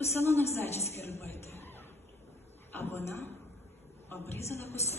у салонах зачіски робити. А вона обрізала косу.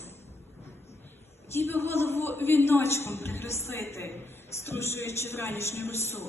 Їй би голову віночком прихрестити, струшуючи вранішню росу.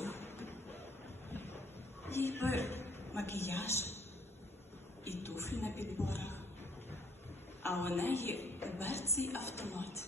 Їй би макіяж і туфлі на підборах, а у неї берцей автомат.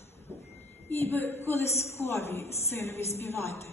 Їй би колискові синові співати.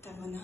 Та вона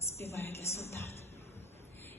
співає для солдат.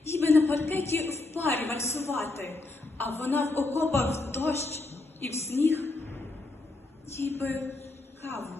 Їй би на паркеті в парі вальсувати, а вона в окопах в дощ і в сніг. Їй би каву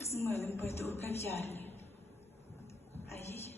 з милим пити у кав'ярні, а їй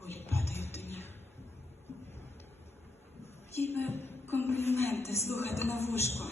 кулі падають до ніг. Їй би компліменти слухати на вушко,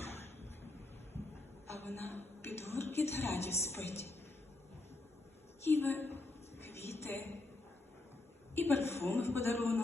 а вона під гуркіт градів спить. Їй би квіти і парфуми в подарунок.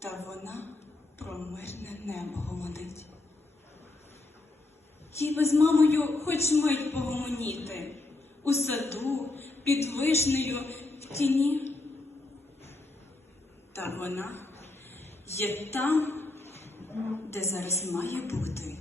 Та вона про мирне небо гомонить. Їй би з мамою хоч мить погомоніти у саду, під вишнею, в тіні. Та вона є там, де зараз має бути,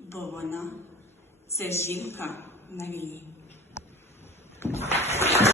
бо вона це жінка на війні.